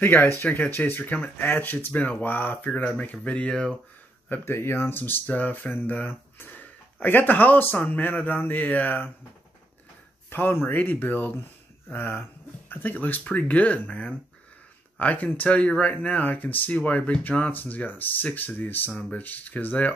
Hey guys, Junkcat Chaser coming at you. It's been a while. I figured I'd make a video, update you on some stuff. And uh, I got the Holosun mounted on the uh, Polymer 80 build. Uh, I think it looks pretty good, man. I can tell you right now, I can see why Big Johnson's got six of these son bitches. Because they,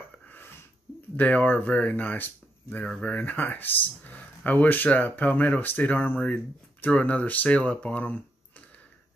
they are very nice. They are very nice. I wish uh, Palmetto State Armory threw another sale up on them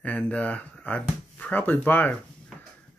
and uh, I'd probably buy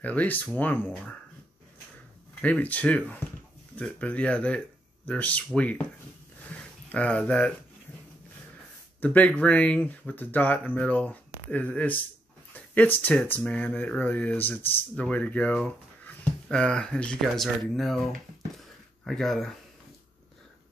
at least one more, maybe two. But yeah, they they're sweet. Uh, that the big ring with the dot in the middle is it's it's tits, man. It really is. It's the way to go. Uh, as you guys already know, I got a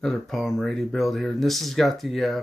another 80 build here, and this has got the uh,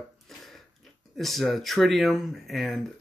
this is a tritium and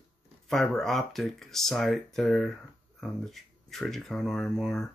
fiber optic sight there on the Trijicon RMR.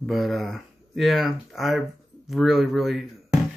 But uh, yeah, I really, really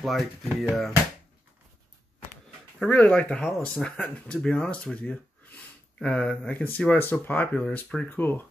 like the. Uh, I really like the Holosun, to be honest with you. Uh, I can see why it's so popular. It's pretty cool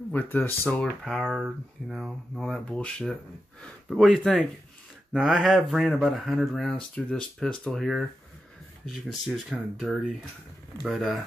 with the solar powered, you know, and all that bullshit. But what do you think? Now I have ran about a hundred rounds through this pistol here. As you can see, it's kind of dirty, but uh,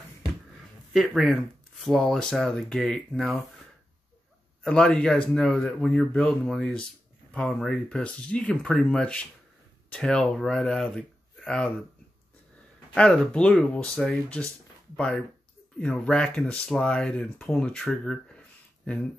it ran flawless out of the gate. Now, a lot of you guys know that when you're building one of these polymer 80 pistols, you can pretty much tell right out of the out of the out of the blue, we'll say, just by you know racking the slide and pulling the trigger, and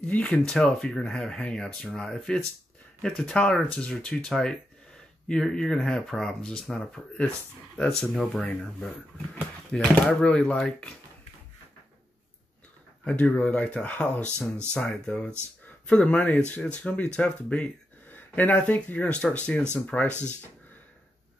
you can tell if you're going to have hangups or not. If it's if the tolerances are too tight, you're you're going to have problems. It's not a it's that's a no brainer. But yeah, I really like I do really like the Holosun inside though. It's for the money. It's it's going to be tough to beat, and I think you're going to start seeing some prices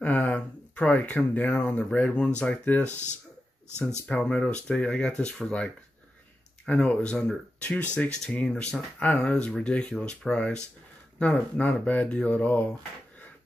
uh, probably come down on the red ones like this since Palmetto State. I got this for like I know it was under two sixteen or something. I don't know. It was a ridiculous price. Not a not a bad deal at all.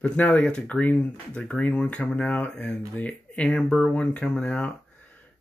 But now they got the green the green one coming out and the amber one coming out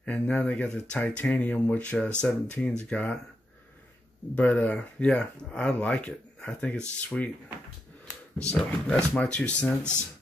and now they got the titanium, which uh, 17's got. But uh, yeah, I like it. I think it's sweet. So that's my two cents.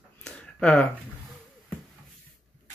Uh,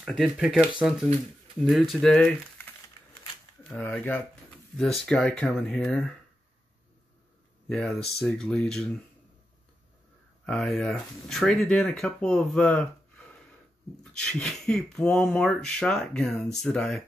I did pick up something new today. Uh, I got this guy coming here. Yeah, the Sig Legion. I uh, traded in a couple of uh, cheap Walmart shotguns that I,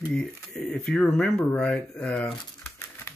if you remember right, uh,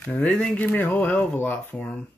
and they didn't give me a whole hell of a lot for them,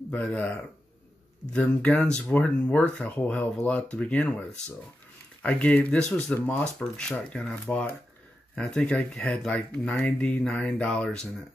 but uh, them guns weren't worth a whole hell of a lot to begin with. So I gave, this was the Mossberg shotgun I bought, and I think I had like $99 in it.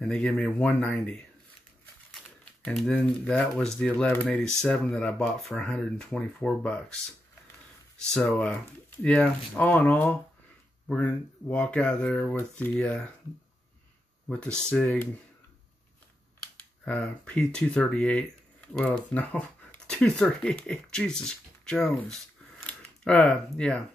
And they gave me a 190 and then that was the 1187 that I bought for 124 bucks. So uh, yeah, all in all, we're gonna walk out of there with the uh, with the Sig uh, P238. Well, no, 238. Jesus Jones. Uh, yeah,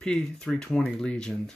P320 Legion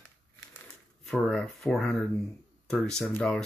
for uh, $437.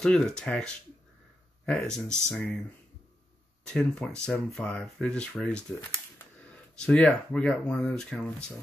Look at the tax. That is insane. 10.75. They just raised it. So yeah, we got one of those coming. So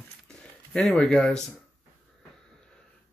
anyway, guys,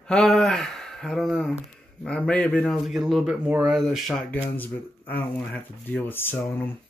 uh, I don't know. I may have been able to get a little bit more out of those shotguns, but I don't want to have to deal with selling them.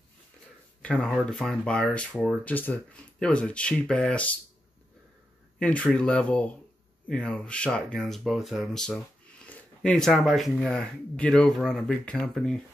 Kind of hard to find buyers for. Just a, it was a cheap ass entry level, you know, shotguns, both of them. So anytime I can uh, get over on a big company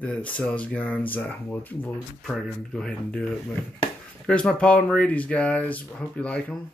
that sells guns, uh, we'll, we'll probably to go ahead and do it. But here's my Polymer 80s, guys. Hope you like them.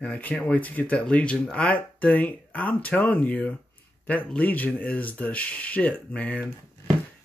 And I can't wait to get that Legion. I think, I'm telling you, that Legion is the shit, man.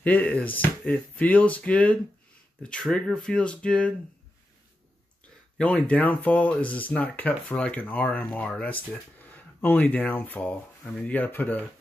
It is, it feels good. The trigger feels good. The only downfall is it's not cut for like an RMR. That's the only downfall. I mean, you got to put a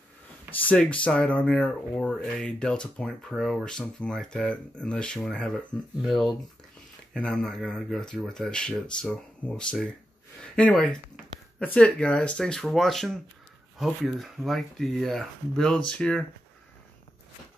SIG side on there or a Delta Point Pro or something like that, unless you want to have it milled. And I'm not going to go through with that shit, so we'll see. Anyway, that's it, guys. Thanks for watching. Hope you like the uh, builds here.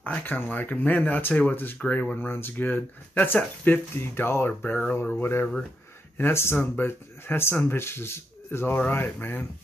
I kind of like them. Man, I'll tell you what, this gray one runs good. That's that $50 barrel or whatever. And that's some, but that some bitch is, is all right, man.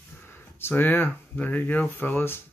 So yeah, there you go, fellas.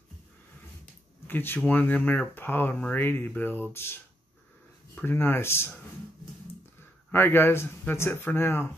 Get you one of them there Polymer 80 builds. Pretty nice. Alright guys, that's it for now.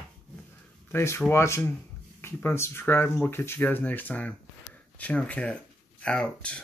Thanks for watching. Keep on subscribing. We'll catch you guys next time. Channel Cat out.